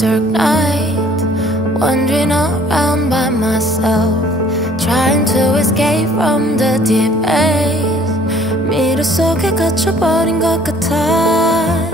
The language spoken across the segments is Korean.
dark night Wandering around by myself Trying to escape from the deep haze 미로 속에 갇혀버린 것 같아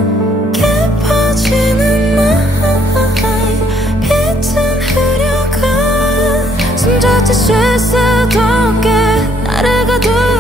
깊어지는 나이 빛은 흐려가 숨젖을 쉴 수도 없게 나를 가두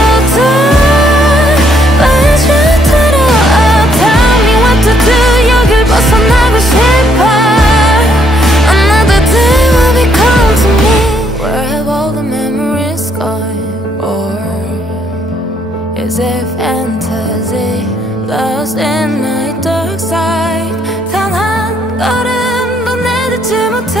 Is a fantasy? Lost in my dark side 단 한 걸음도 내딛지 못해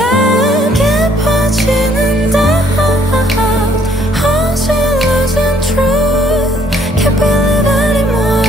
깊어지는 doubt How's it losing truth? Can't believe anymore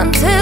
Until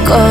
loco